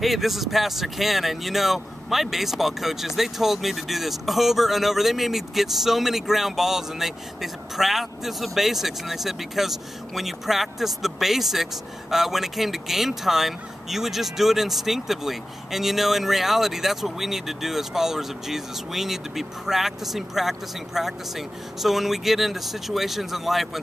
Hey, this is Pastor Ken, and you know, my baseball coaches, they told me to do this over and over. They made me get so many ground balls, and they, they said, practice the basics. And they said, because when you practice the basics, uh, when it came to game time, you would just do it instinctively. And you know, in reality, that's what we need to do as followers of Jesus. We need to be practicing, practicing, practicing. So when we get into situations in life, when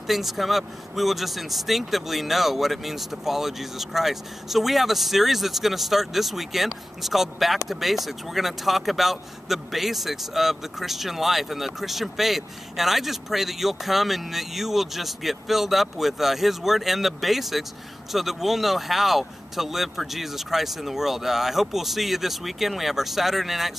things come up, we will just instinctively know what it means to follow Jesus Christ. So we have a series that's going to start this weekend. It's called Back to Basics. We're going to talk about the basics of the Christian life and the Christian faith. And I just pray that you'll come and that you will just get filled up with uh, His Word and the basics so that we'll know how to live for Jesus Christ in the world. Uh, I hope we'll see you this weekend. We have our Saturday night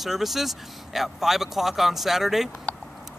services at 5 o'clock on Saturday.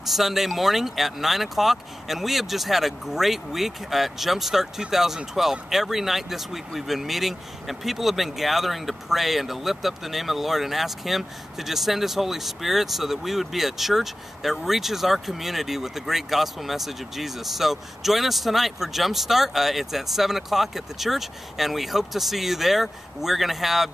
Sunday morning at 9 o'clock, and we have just had a great week at Jumpstart 2012. Every night this week we've been meeting, and people have been gathering to pray and to lift up the name of the Lord and ask Him to just send His Holy Spirit so that we would be a church that reaches our community with the great gospel message of Jesus. So join us tonight for Jumpstart. Uh, it's at 7 o'clock at the church, and we hope to see you there. We're going to have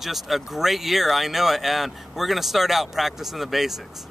just a great year, I know it, and we're going to start out practicing the basics.